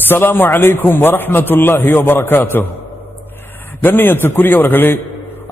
அஸ்லாம் அலைக்கும் வரஹ்மத்துல்லாஹி வபரகாத்துஹ். கண்ணியத்துக்குரியவர்களே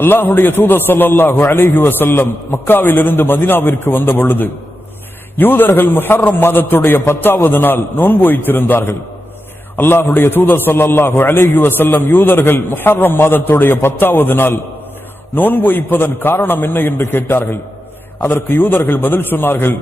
அல்லாஹுடைய தூதர் சல்லாஹூ அலிஹி வசல்லம் மக்காவில் மக்காவிலிருந்து மதீனாவிற்கு வந்த பொழுது யூதர்கள் முஹர்ரம் மாதத்துடைய பத்தாவது நாள் நோன்பு வைத்திருந்தார்கள். அல்லாஹுடைய தூதர் ஸல்லல்லாஹு அலிஹி வசல்லம் யூதர்கள் முஹர்ரம் மாதத்துடைய பத்தாவது நாள் நோன்பு வைப்பதன் காரணம் என்ன என்று கேட்டார்கள். அதற்கு யூதர்கள் பதில் சொன்னார்கள்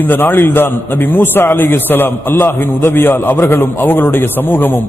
இந்த நாளில்தான் நபி மூசா அலகிஸ்ஸலாம் அல்லாஹின் உதவியால் அவர்களும் அவர்களுடைய சமூகமும்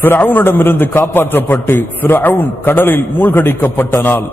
ஃபிரவுனிடமிருந்து காப்பாற்றப்பட்டு ஃபிரவுன் கடலில் மூழ்கடிக்கப்பட்ட நாள்.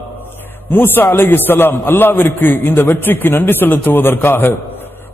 மூசா அலிஹிஸ்ஸலாம் அல்லாவிற்கு இந்த வெற்றிக்கு நன்றி செலுத்துவதற்காக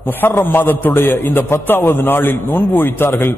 முஹர்ரம் மாதத்துடைய இந்த பத்தாவது நாளில் நோன்பு வைத்தார்கள்.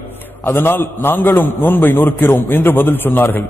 அதனால் நாங்களும் நோன்பை நோக்கிறோம் என்று பதில் சொன்னார்கள்.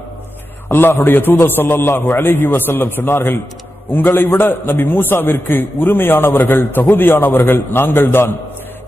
அல்லாஹுடைய தூதர் சொல்லல்லாஹு அலைஹி வசல்லம் சொன்னார்கள் உங்களை விட நபி மூசாவிற்கு உரிமையானவர்கள் தகுதியானவர்கள் நாங்கள் தான்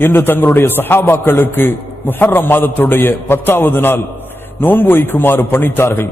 என்று தங்களுடைய சஹாபாக்களுக்கு முஹர்ரம் மாதத்துடைய பத்தாவது நாள் நோன்பு வைக்குமாறு பணித்தார்கள்.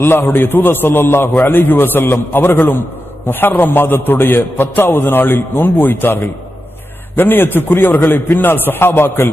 அல்லாஹுடைய தூதர் சொல்லாஹு அலிஹி வசல்லம் அவர்களும் முஹர்ரம் மாதத்துடைய பத்தாவது நாளில் நோன்பு வைத்தார்கள். கண்ணியத்துக்குரியவர்களை பின்னால் சஹாபாக்கள்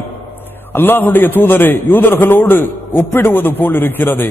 அல்லாஹுடைய தூதரே யூதர்களோடு ஒப்பிடுவது போல் இருக்கிறதே.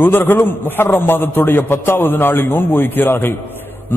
யூதர்களும் முஹர்ரம் மாதத்துடைய பத்தாவது நாளில் நோன்பு வைக்கிறார்கள்.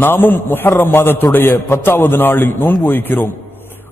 நாமும் முஹர்ரம் மாதத்துடைய பத்தாவது நாளில் நோன்பு வைக்கிறோம்.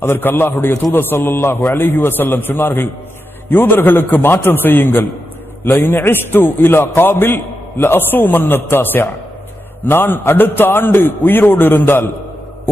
அதற்கு அல்லாஹுடைய தூதர் ஸல்லல்லாஹு அலைஹி வசல்லம் சொன்னார்கள் யூதர்களுக்கு மாற்றம் செய்யுங்கள். இலா காபில் நான் அடுத்த ஆண்டு உயிரோடு இருந்தால்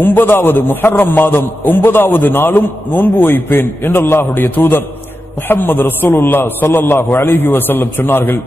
ஒன்பதாவது முஹர்ரம் மாதம் ஒன்பதாவது நாளும் நோன்பு வைப்பேன் என்று அல்லாஹுடைய தூதர் முஹம்மது ரசூலுல்லா சொல்லல்லாஹு அலைஹி வசல்லம் சொன்னார்கள்.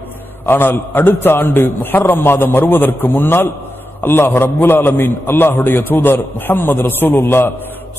ஆனால் அடுத்த ஆண்டு முஹர்ரம் மாதம் வருவதற்கு முன்னால் அல்லாஹ் ரப்புல் ஆலமீன் அல்லாஹுடைய தூதர் முஹம்மது ரசூலுல்லா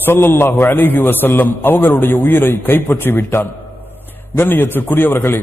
சொல்லல்லாஹு அலிஹி வசல்லம் அவர்களுடைய உயிரை கைப்பற்றி விட்டான் கண்ணியத்துக்குரியவர்களே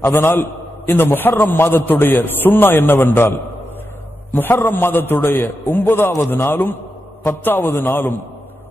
அதனால் இந்த முஹர்ரம் மாதத்துடைய சுன்னா என்னவென்றால் முஹர்ரம் மாதத்துடைய ஒன்பதாவது நாளும் பத்தாவது நாளும்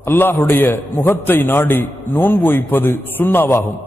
அல்லாஹுடைய முகத்தை நாடி நோன்பு வைப்பது சுண்ணாவாகும்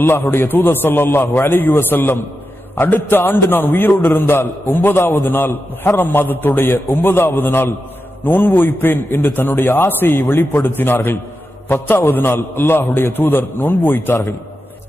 அல்லாஹுடைய தூதர் ஸல்லல்லாஹு அலிஹி வசல்லம் அடுத்த ஆண்டு நான் உயிரோடு இருந்தால் ஒன்பதாவது நாள் முஹர்ரம் மாதத்துடைய ஒன்பதாவது நாள் நோன்பு வைப்பேன் என்று தன்னுடைய ஆசையை வெளிப்படுத்தினார்கள். பத்தாவது நாள் அல்லாஹுடைய தூதர் நோன்பு வைத்தார்கள்.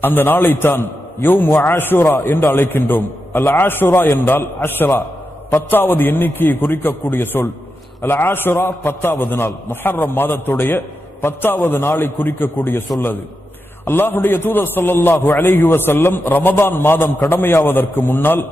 அந்த நாளைத்தான் யோம் ஆஷுரா என்று அழைக்கின்றோம். அல் ஆஷுரா என்றால் அஷரா பத்தாவது எண்ணிக்கையை குறிக்கக்கூடிய சொல். அல் ஆஷுரா பத்தாவது நாள் முஹர்ரம் மாதத்துடைய பத்தாவது நாளை குறிக்கக்கூடிய சொல் அது. அல்லாஹுடைய தூதர் சொல்லல்லாஹு அலைஹி வசல்லம் ரமதான் மாதம் கடமையாவதற்கு முன்னால்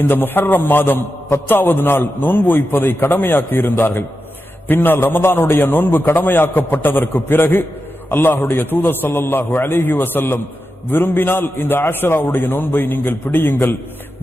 இந்த முஹர்ரம் மாதம் பத்தாவது நாள் நோன்பு வைப்பதை கடமையாக்கி இருந்தார்கள். பின்னால் ரமதானுடைய நோன்பு கடமையாக்கப்பட்டதற்கு பிறகு அல்லாஹுடைய தூதர் ஸல்லல்லாஹு அலைஹி வசல்லம் விரும்பினால் இந்த ஆஷராவுடைய நோன்பை நீங்கள் பிடியுங்கள்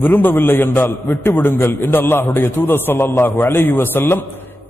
விரும்பவில்லை என்றால் விட்டுவிடுங்கள் என்று அல்லாஹுடைய தூதர் ஸல்லல்லாஹு அலைஹி வசல்லம்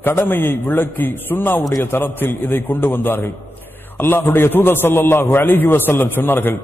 கடமையை விளக்கி சுன்னாவுடைய தரத்தில் இதை கொண்டு வந்தார்கள். அல்லாஹுடைய தூதர் சல்லாஹூ அலிஹி வசல்லம் சொன்னார்கள்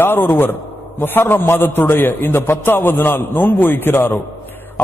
யார் ஒருவர் முஹர்ரம் மாதத்துடைய இந்த பத்தாவது நாள் நோன்பு வைக்கிறாரோ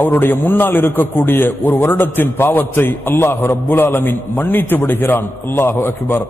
அவருடைய முன்னால் இருக்கக்கூடிய ஒரு வருடத்தின் பாவத்தை அல்லாஹ் ரப்புல் ஆலமின் மன்னித்து விடுகிறான். அல்லாஹு அக்பர்.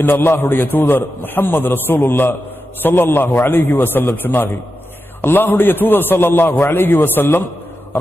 என்று அல்லாஹுடைய தூதர் முஹம்மது ரசூலுல்லா சொல்லல்லாஹு அலிஹி வசல்லம் சொன்னார்கள் அல்லாஹுடைய தூதர் சொல்லல்லாஹு அலிஹி வசல்லம்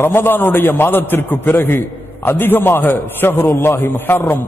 ரமதானுடைய மாதத்திற்கு பிறகு அதிகமாக ஷஹருல்லாஹி முஹர்ரம்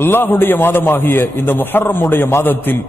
அல்லாஹுடைய மாதமாகிய இந்த முஹர்ரமுடைய மாதத்தில்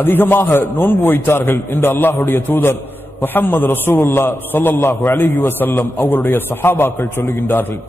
அதிகமாக நோன்பு வைத்தார்கள் என்று அல்லாஹுடைய தூதர் முஹம்மது ரசூலுல்லா சொல்லல்லாஹு அலிஹி வசல்லம் அவர்களுடைய சஹாபாக்கள் சொல்லுகின்றார்கள்.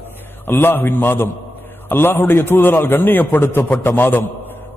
அல்லாஹுவின் மாதம். அல்லாஹுடைய தூதரால் கண்ணியப்படுத்தப்பட்ட மாதம்.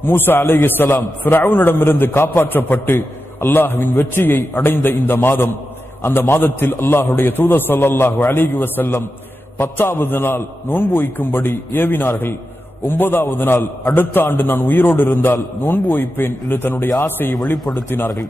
மூசா அலைஹிஸ்ஸலாம் ஃபிரவுனிடமிருந்து காப்பாற்றப்பட்டு அல்லாஹுவின் வெற்றியை அடைந்த இந்த மாதம். அந்த மாதத்தில் அல்லாஹுடைய தூதர் சொல்லல்லாஹு அலிஹி வசல்லம் பத்தாவது நாள் நோன்பு வைக்கும்படி ஏவினார்கள். ஒன்பதாவது நாள் அடுத்த ஆண்டு நான் உயிரோடு இருந்தால் நோன்பு வைப்பேன் என்று தன்னுடைய ஆசையை வெளிப்படுத்தினார்கள்.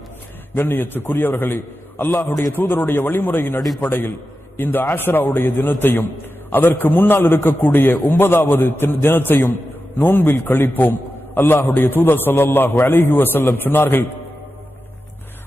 கண்ணியத்துக்குரியவர்களே அல்லாஹுடைய தூதருடைய வழிமுறையின் அடிப்படையில் இந்த ஆஷராவுடைய தினத்தையும் அதற்கு முன்னால் இருக்கக்கூடிய ஒன்பதாவது தின- தினத்தையும் நோன்பில் கழிப்போம். அல்லாஹுடைய தூதர் ஸல்லல்லாஹு அலிஹி வசல்லம் சொன்னார்கள்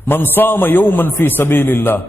மன் சாம யௌமன் ஃபீ சபீலில்லாஹ்.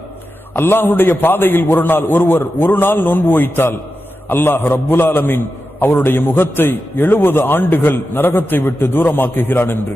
பாதையில் ஒரு நாள் ஒருவர் ஒரு நாள் நோன்பு வைத்தால் அல்லாஹ் ரப்புல் ஆலமின் அவருடைய முகத்தை எழுபது ஆண்டுகள் நரகத்தை விட்டு தூரமாக்குகிறான் என்று.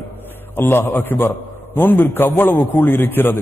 அல்லாஹ் அக்பர். நோன்பிற்கு அவ்வளவு கூலி இருக்கிறது.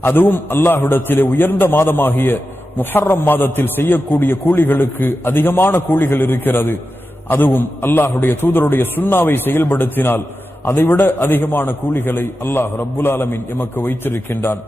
அதுவும் அல்லாஹ்விடத்திலே உயர்ந்த மாதமாகிய முஹர்ரம் மாதத்தில் செய்யக்கூடிய கூலிகளுக்கு அதிகமான கூலிகள் இருக்கிறது. அதுவும் அல்லாஹுடைய தூதருடைய சுன்னாவை செயல்படுத்தினால் அதைவிட அதிகமான கூலிகளை அல்லாஹ் ரப்புல் ஆலமின் எமக்கு வைத்திருக்கின்றான்.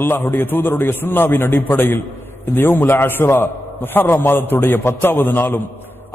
அல்லாஹுடைய தூதருடைய சுன்னாவின் அடிப்படையில் இந்த யோமுல ஆஷுரா முஹர்ரம் மாதத்துடைய பத்தாவது நாளும்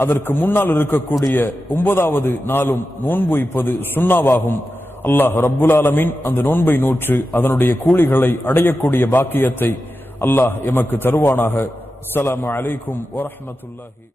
அதற்கு முன்னால் இருக்கக்கூடிய ஒன்பதாவது நாளும் நோன்பு வைப்பது சுண்ணாவாகும். அல்லாஹ் ரப்புல் ஆலமீன் அந்த நோன்பை நூற்று அதனுடைய கூலிகளை அடையக்கூடிய பாக்கியத்தை அல்லாஹ் எமக்கு தருவானாக. அஸ்லாம் அலைக்கும் வரமத்துல்லாஹி